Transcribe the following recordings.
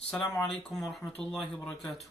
السلام عليكم ورحمة الله وبركاته.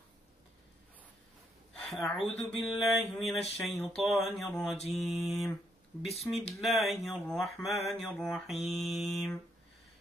أعوذ بالله من الشيطان الرجيم. بسم الله الرحمن الرحيم.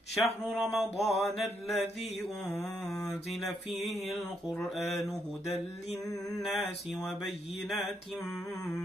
شهر رمضان الذي أنزل فيه القرآن هدى للناس وبينات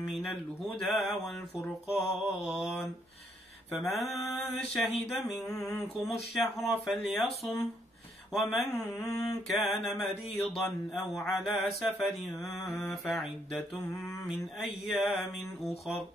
من الهدى والفرقان. فمن شهد منكم الشهر فليصم ومن كان مريضا أو على سفر فعدة من أيام أخر.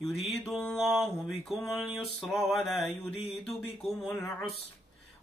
يريد الله بكم اليسر ولا يريد بكم العسر.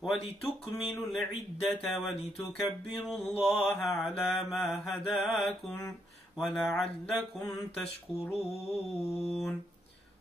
ولتكملوا العدة ولتكبروا الله على ما هداكم ولعلكم تشكرون.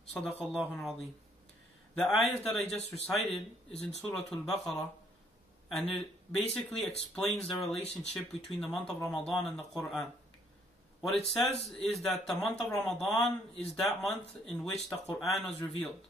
صدق الله العظيم. The ayahs that I just recited is in Surah Al-Baqarah. And it basically explains the relationship between the month of Ramadan and the Quran. What it says is that the month of Ramadan is that month in which the Quran was revealed.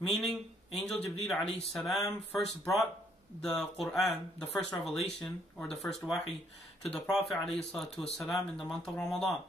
Meaning, Angel Jibreel alayhi salam first brought the Quran, the first revelation or the first wahi to the Prophet alayhi salatu wasalam in the month of Ramadan.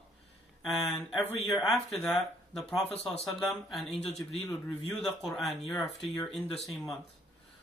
And every year after that, the Prophet and Angel Jibreel would review the Quran year after year in the same month.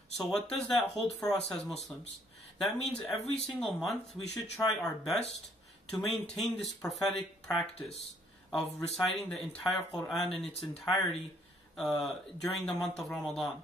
So, what does that hold for us as Muslims? That means every single month we should try our best to maintain this prophetic practice of reciting the entire Quran in its entirety uh, during the month of Ramadan.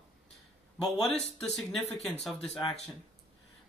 But what is the significance of this action?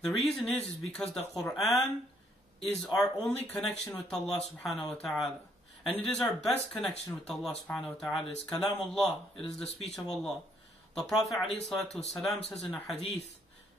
The reason is, is because the Quran is our only connection with Allah subhanahu wa ta'ala. And it is our best connection with Allah subhanahu wa ta'ala. It's kalamullah. It is the speech of Allah. The Prophet ﷺ says in a hadith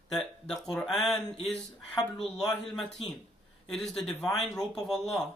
that the Quran is hablullah al-mateen. It is the divine rope of Allah.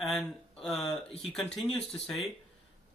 And uh, he continues to say,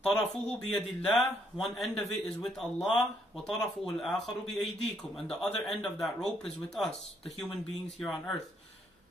طرفه بيد الله, one end of it is with Allah, وطرفه الآخر بأيديكم, and the other end of that rope is with us, the human beings here on earth.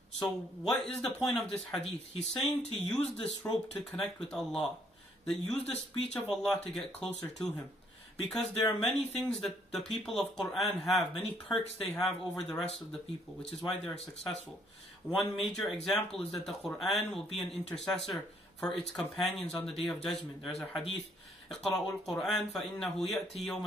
So, what is the point of this hadith? He's saying to use this rope to connect with Allah, that use the speech of Allah to get closer to Him. Because there are many things that the people of Quran have, many perks they have over the rest of the people, which is why they are successful. One major example is that the Quran will be an intercessor for its companions on the day of judgment. There's a hadith اقرأوا القرآن فإنه يأتي يوم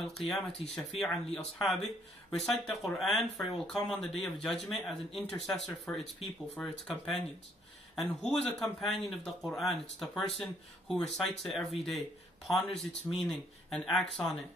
القيامة شفيعا لأصحابه Recite the Quran for it will come on the day of judgment as an intercessor for its people, for its companions. And who is a companion of the Quran? It's the person who recites it every day, ponders its meaning, and acts on it.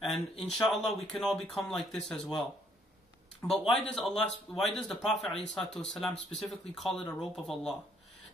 And inshallah we can all become like this as well. But why does Allah why does the Prophet ﷺ specifically call it a rope of Allah?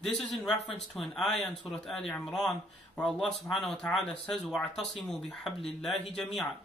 This is in reference to an ayah in Surah Al Imran where Allah subhanahu wa ta'ala says, وَاعْتَصِمُوا بِحَبْلِ اللَّهِ جَمِيعًا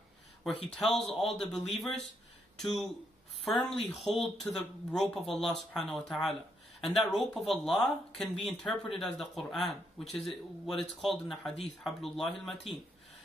Where He tells all the believers to firmly hold to the rope of Allah subhanahu wa ta'ala. And that rope of Allah can be interpreted as the Quran, which is what it's called in the hadith, Hablullah al-Mateen.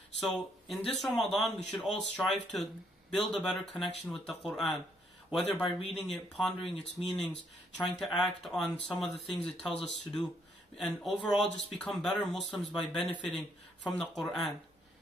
So in this Ramadan, we should all strive to build a better connection with the Quran whether by reading it, pondering its meanings, trying to act on some of the things it tells us to do, and overall just become better Muslims by benefiting from the Quran.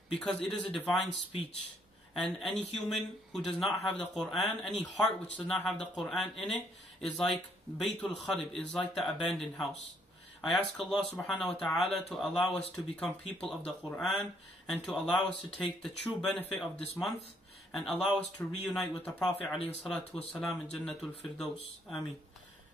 Because it is a divine speech. And any human who does not have the Quran, any heart which does not have the Quran in it, is like Baytul Kharib, is like the abandoned house. I ask Allah subhanahu wa ta'ala to allow us to become people of the Quran and to allow us to take the true benefit of this month and allow us to reunite with the Prophet عليه الصلاة والسلام in Jannatul Firdaus. Ameen.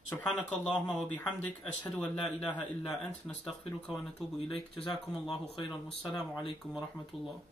سبحانك اللهم وبحمدك أشهد أن لا إله إلا أنت نستغفرك ونتوب إليك جزاكم الله خيرا والسلام عليكم ورحمة الله